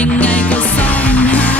ยังไงก็ซ่อมให้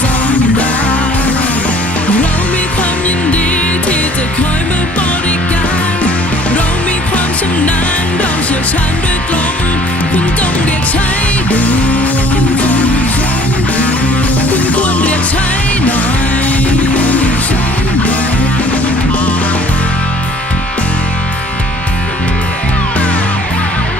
ซ่อมได้เรามีความยินดีที่จะคอยมาบริการ เรามีความชำนาญเราเชี่ยวชาญโดยตรง คุณต้องเรียกใช้ดู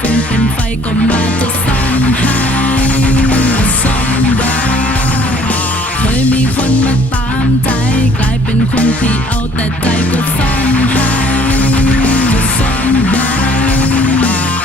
ฟืนเป็นไฟก็มาจะซ่อมให้ซ่อมได้เคยมีคนมาตามใจ กลายเป็นคนที่เอาแต่ใจก็ซ่อมให้ซ่อมได้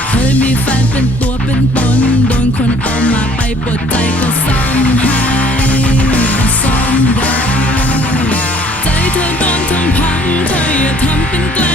เคยมีแฟนเป็นตัวเป็นตนโดนคนเอามาไปปวดใจก็ซ่อมให้ซ่อมได้ใจเธอโดนทั้งพังเธออย่าทำเป็นแกล้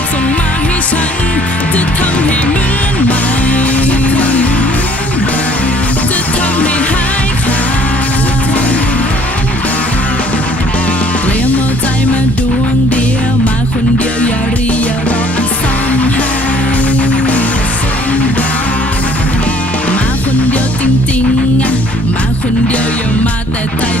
มา